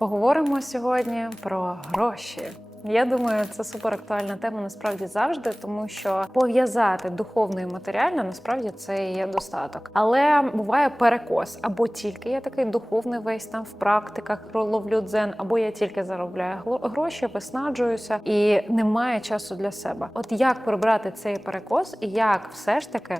Поговоримо сьогодні про гроші. Я думаю, це супер актуальна тема насправді завжди, тому що пов'язати духовно і матеріально насправді це є достаток. Але буває перекос, або тільки я такий духовний весь там в практиках ловлю дзен, або я тільки заробляю гроші, виснаджуюся і немає часу для себе. От як прибрати цей перекос, і як все ж таки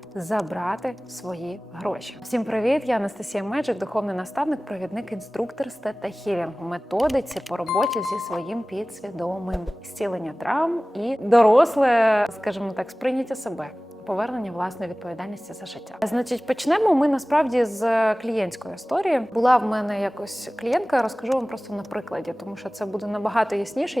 забрати свої гроші. Всім привіт! Я Анастасія Меджик, духовний наставник, провідник, інструктор з тета хілінгу, методиці по роботі зі своїм підсвідомим зцілення травм і доросле, скажімо так, сприйняття себе. Повернення власної відповідальності за життя. Значить, почнемо ми насправді з клієнтської історії. Була в мене якось клієнтка, розкажу вам просто на прикладі, тому що це буде набагато ясніше,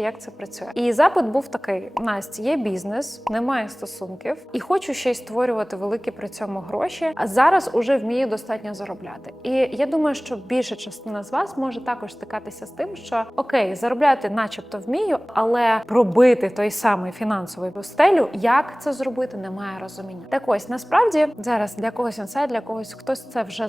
як це працює. І запит був такий: Настя, є бізнес, немає стосунків, і хочу ще й створювати великі при цьому гроші. А зараз уже вмію достатньо заробляти. І я думаю, що більша частина з вас може також стикатися з тим, що окей, заробляти, начебто, вмію, але пробити той самий фінансовий стелю, як це зробити, немає розуміння. Так ось насправді зараз для когось інсайт, для когось хтось це вже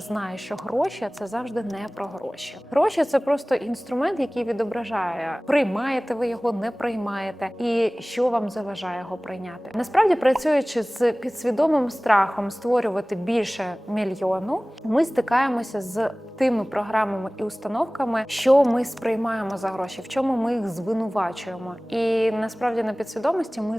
знає, що гроші це завжди не про гроші. Гроші це просто інструмент, який відображає, приймаєте ви його, не приймаєте, і що вам заважає його прийняти. Насправді, працюючи з підсвідомим страхом створювати більше мільйону, ми стикаємося з тими програмами і установками, що ми сприймаємо за гроші, в чому ми їх звинувачуємо. І насправді на підсвідомості ми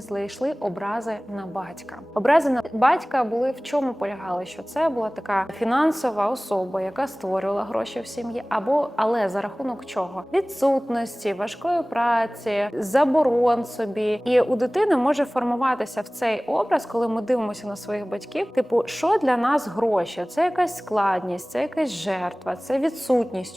знайшли образи на батька. Образи на батька були в чому полягали, що це була така фінансова особа, яка створювала гроші в сім'ї, або але за рахунок чого відсутності, важкої праці, заборон собі. І у дитини може формуватися в цей образ, коли ми дивимося на своїх батьків. Типу, що для нас гроші? Це якась складність, це якась жертва, це відсутність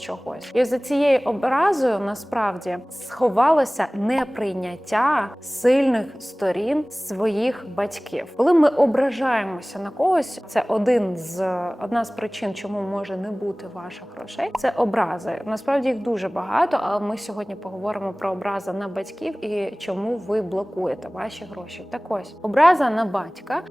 чогось. І за цією образою насправді сховалося неприйняття сильних сторін своїх батьків. Коли ми ображаємося на когось, це один з одна з причин, чому може не бути ваших грошей. Це образи. Насправді їх дуже багато, але ми сьогодні поговоримо про образи на батьків і чому ви блокуєте ваші гроші. Так ось образа на батька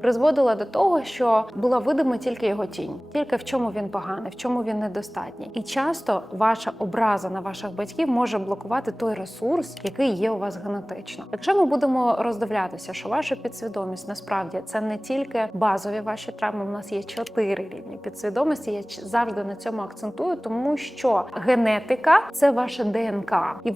призводила до того, що була видима тільки його тінь, тільки в чому він поганий, в чому він недостатній. І часто ваша образа на ваших батьків може блокувати той ресурс, який є у вас генетично. Якщо ми будемо роздивлятися, що ваша підсвідомість насправді це не тільки базові ваші травми. У нас є чотири рівні підсвідомості. Я завжди на цьому акцентую, тому що генетика це ваше ДНК, і в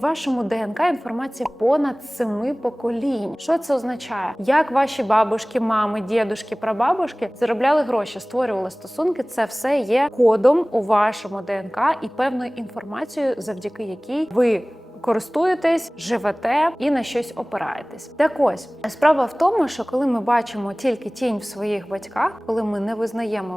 вашому ДНК інформація понад семи поколінь. Що це означає? Як ваші бабушки, мами, дідушки, прабабушки заробляли гроші, створювали стосунки? Це все є кодом у вашому ДНК і певною інформацією, завдяки якій ви. Користуєтесь, живете і на щось опираєтесь. Так ось справа в тому, що коли ми бачимо тільки тінь в своїх батьках, коли ми не визнаємо,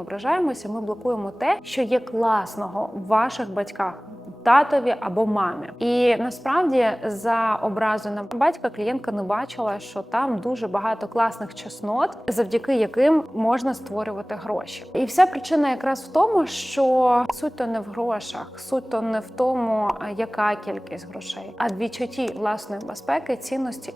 ображаємося, ми блокуємо те, що є класного в ваших батьках. Татові або мамі, і насправді за образу на батька клієнтка не бачила, що там дуже багато класних чеснот, завдяки яким можна створювати гроші. І вся причина якраз в тому, що суть то не в грошах, суть то не в тому, яка кількість грошей, а в відчутті власної безпеки, цінності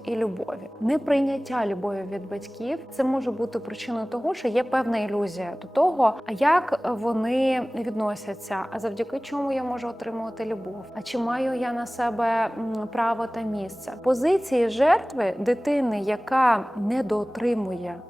і любові. Неприйняття любові від батьків це може бути причиною того, що є певна ілюзія до того, як вони відносяться, а завдяки чому я можу отримувати любов? А чи маю я на себе право та місце? Позиції жертви дитини, яка недоотримує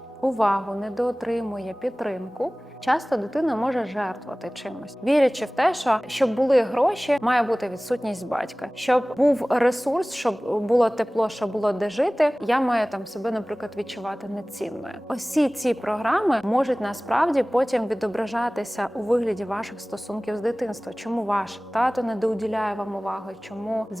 увагу, недоотримує підтримку. Часто дитина може жертвувати чимось, вірячи в те, що щоб були гроші, має бути відсутність батька, щоб був ресурс, щоб було тепло, щоб було де жити. Я маю там себе, наприклад, відчувати нецінною. Усі ці програми можуть насправді потім відображатися у вигляді ваших стосунків з дитинства. Чому ваш тато не доуділяє вам уваги? Чому з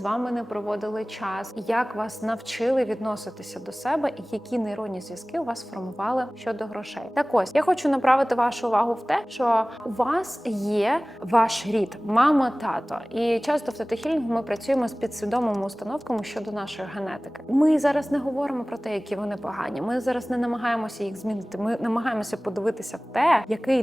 вами не проводили час? Як вас навчили відноситися до себе, і які нейронні зв'язки у вас формували щодо грошей? Так ось я хочу направити вашу увагу в те, що у вас є ваш рід, мама, тато. І часто в тетахілінгу ми працюємо з підсвідомими установками щодо нашої генетики. Ми зараз не говоримо про те, які вони погані. Ми зараз не намагаємося їх змінити. Ми намагаємося подивитися в те, який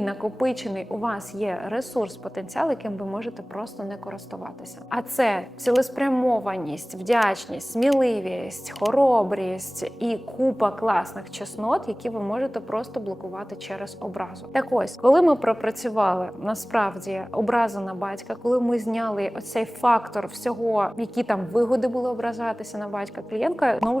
накопичений у вас є ресурс, потенціал, яким ви можете просто не користуватися. А це цілеспрямованість, вдячність, сміливість, хоробрість і купа класних чеснот, які ви можете просто блокувати через образу. Так Ось, коли ми пропрацювали насправді образи на батька, коли ми зняли оцей фактор всього, які там вигоди були ображатися на батька, клієнтка знову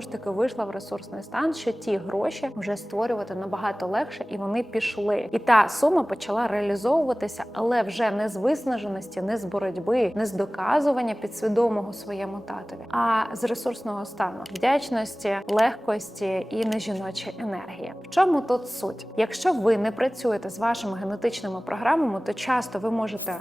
ж таки вийшла в ресурсний стан, що ті гроші вже створювати набагато легше, і вони пішли. І та сума почала реалізовуватися, але вже не з виснаженості, не з боротьби, не з доказування підсвідомого своєму татові, а з ресурсного стану, вдячності, легкості і нежіночої енергії. В чому тут суть? Якщо ви не працюєте з вашими генетичними програмами, то часто ви можете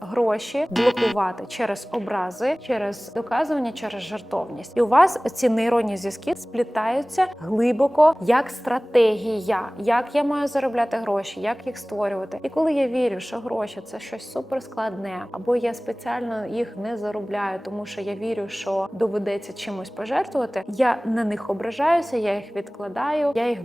гроші блокувати через образи, через доказування, через жартовність. І у вас ці нейронні зв'язки сплітаються глибоко як стратегія, як я маю заробляти гроші, як їх створювати. І коли я вірю, що гроші це щось суперскладне, або я спеціально їх не заробляю, тому що я вірю, що доведеться чимось пожертвувати. Я на них ображаюся, я їх відкладаю, я їх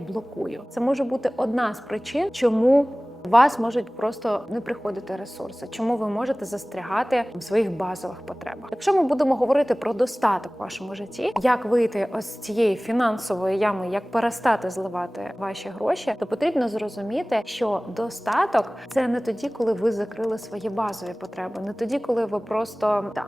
блокую. Це може бути одна з причин, чому. У вас можуть просто не приходити ресурси, чому ви можете застрягати в своїх базових потребах. Якщо ми будемо говорити про достаток в вашому житті, як вийти з цієї фінансової ями, як перестати зливати ваші гроші, то потрібно зрозуміти, що достаток це не тоді, коли ви закрили свої базові потреби, не тоді, коли ви просто там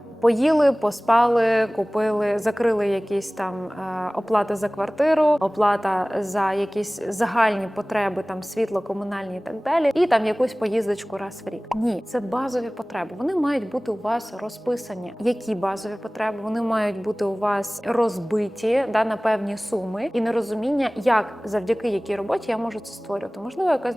поїли, поспали, купили, закрили якісь там е, оплати за квартиру, оплата за якісь загальні потреби, там світло, комунальні і так далі, і там якусь поїздочку раз в рік. Ні, це базові потреби. Вони мають бути у вас розписані. Які базові потреби? Вони мають бути у вас розбиті да, на певні суми і нерозуміння, як завдяки якій роботі я можу це створювати. Можливо, якась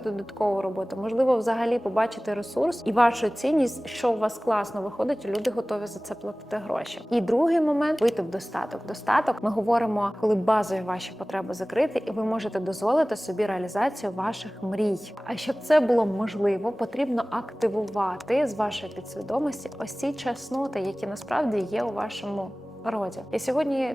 додаткова робота, можливо, взагалі побачити ресурс і вашу цінність, що у вас класно виходить, люди готові за це платити гроші. І другий момент вийти в достаток. Достаток ми говоримо, коли базові ваші потреби закриті, і ви можете дозволити собі реалізацію ваших мрій. А щоб це було можливо, потрібно активувати з вашої підсвідомості ось ці чесноти, які насправді є у вашому. Роді я сьогодні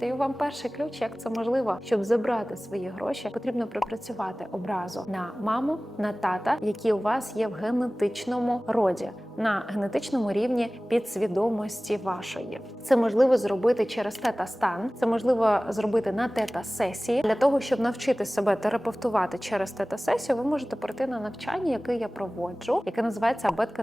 даю вам перший ключ, як це можливо, щоб забрати свої гроші, потрібно пропрацювати образу на маму, на тата, які у вас є в генетичному роді, на генетичному рівні підсвідомості вашої. Це можливо зробити через тета стан, це можливо зробити на тета сесії. Для того щоб навчити себе терапевтувати через тета сесію, ви можете пройти на навчання, яке я проводжу, яке називається абетка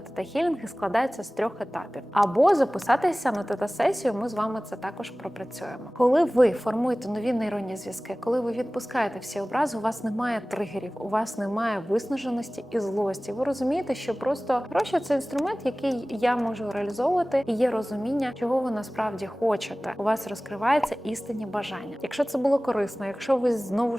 тета хілінг і складається з трьох етапів. Або записатися на тета сесію. Ми з вами це також пропрацюємо. Коли ви формуєте нові нейронні зв'язки, коли ви відпускаєте всі образи, у вас немає тригерів, у вас немає виснаженості і злості. Ви розумієте, що просто гроші це інструмент, який я можу реалізовувати, і є розуміння, чого ви насправді хочете. У вас розкриваються істинні бажання. Якщо це було корисно, якщо ви знову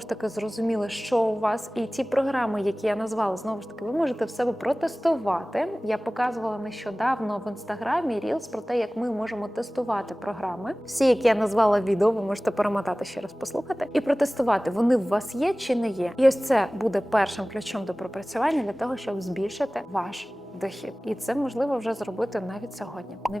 ж таки зрозуміли, що у вас і ті програми, які я назвала, знову ж таки, ви можете в себе протестувати. Я показувала нещодавно в інстаграмі Reels про те, як ми можемо тестувати програми. Всі, які я назвала відео, ви можете перемотати ще раз послухати і протестувати, вони в вас є чи не є. І ось це буде першим ключом до пропрацювання для того, щоб збільшити ваш дохід. І це можливо вже зробити навіть сьогодні. Не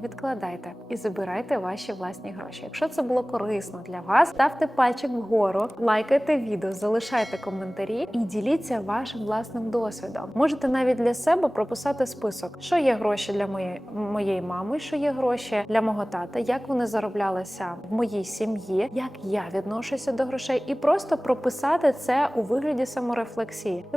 відкладайте і забирайте ваші власні гроші. Якщо це було корисно для вас, ставте пальчик вгору, лайкайте відео, залишайте коментарі і діліться вашим власним досвідом. Можете навіть для себе прописати список, що є гроші для моєї моєї мами, що є гроші для мого тата, як вони зароблялися в моїй сім'ї, як я відношуся до грошей, і просто прописати це у вигляді саморефлексії. І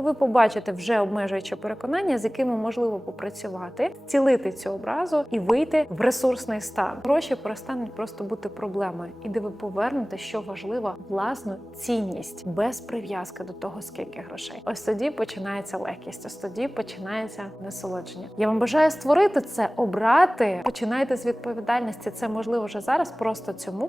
ви побачите вже обмежуючі переконання, з якими можливо попрацювати, цілити цю образу і вийти в ресурсний стан. Гроші перестануть просто бути проблемою, і де ви повернете, що важливо, власну цінність без прив'язки до того, скільки грошей. Ось тоді починається легкість, ось тоді починається насолодження. Я вам бажаю створити це, обрати. Починайте з відповідальності. Це можливо вже зараз. Просто цьому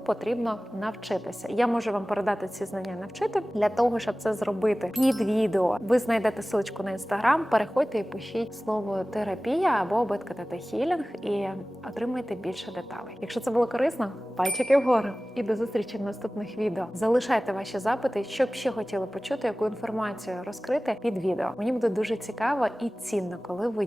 потрібно навчитися. Я можу вам передати ці знання, навчити для того, щоб це зробити під відео. Ви знайдете силочку на інстаграм. Переходьте і пишіть слово терапія або битка та хілінг і отримайте більше деталей. Якщо це було корисно, пальчики вгору і до зустрічі в наступних відео. Залишайте ваші запити, що б ще хотіли почути, яку інформацію розкрити під відео. Мені буде дуже цікаво і цінно, коли ви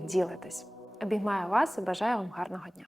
ділитесь. Обіймаю вас і бажаю вам гарного дня.